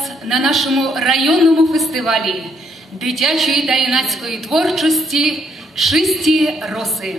Вас на нашому районному фестивалі дитячої та юнацької творчості Чисті роси,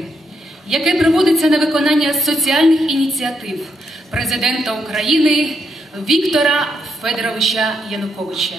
яке проводиться на виконання соціальних ініціатив президента України Віктора Федоровича Януковича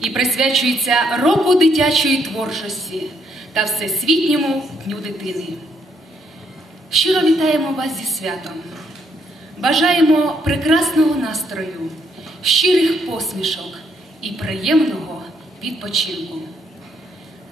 і присвячується року дитячої творчості та Всесвітньому дню дитини. Щиро вітаємо вас зі святом. Бажаємо прекрасного настрою, щирих посмішок і приємного відпочинку.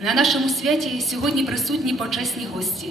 На нашому святі сьогодні присутні почесні гості.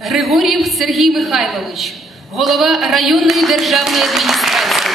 Григорів Сергій Михайлович, голова районної державної адміністрації.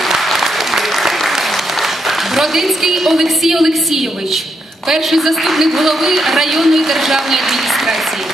Бродинський Олексій Олексійович, перший заступник голови районної державної адміністрації.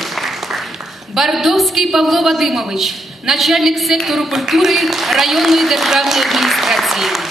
Бардовський Павло Вадимович, начальник сектору культури районної державної адміністрації.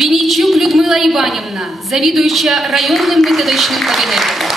Вінічук Людмила Іванівна, завідуюча районним методичним кабінетом.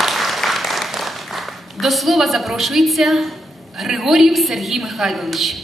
До слова запрошується Григорів Сергій Михайлович.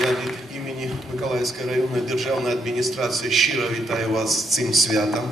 Я від імені Миколаївської районної державної адміністрації щиро вітаю вас з цим святом.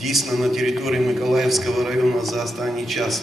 Дійсно, на території Миколаївського району за останній час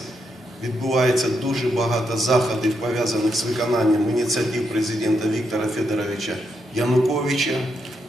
відбувається дуже багато заходів, пов'язаних з виконанням ініціатив президента Віктора Федоровича Януковича.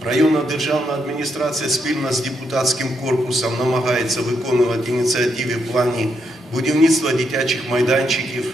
Районна державна адміністрація спільно з депутатським корпусом намагається виконувати ініціативи в плані будівництва дитячих майданчиків,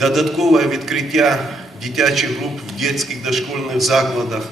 додаткове відкриття дитячих груп в дитячих дошкільних закладах,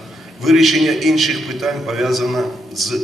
вирішення інших питань пов'язаних з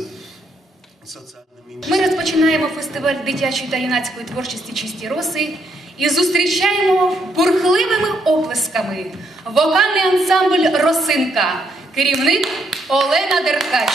соціальними Ми розпочинаємо фестиваль дитячої та юнацької творчості Чисті роси і зустрічаємо бурхливими оплесками вокальний ансамбль Росинка, керівник Олена Деркач,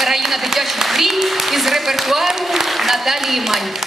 країна дитячих мрій із репертуару Наталії Маньк.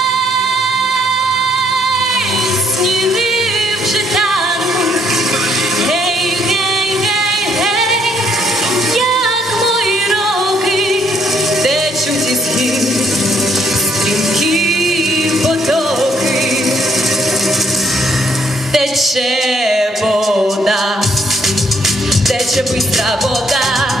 boca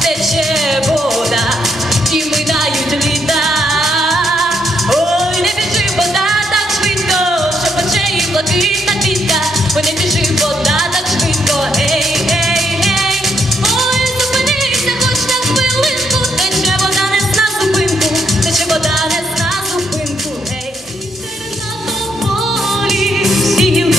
te llevo.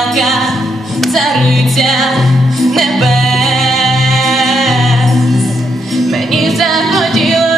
Веселка, цариця небес. Мені захотілось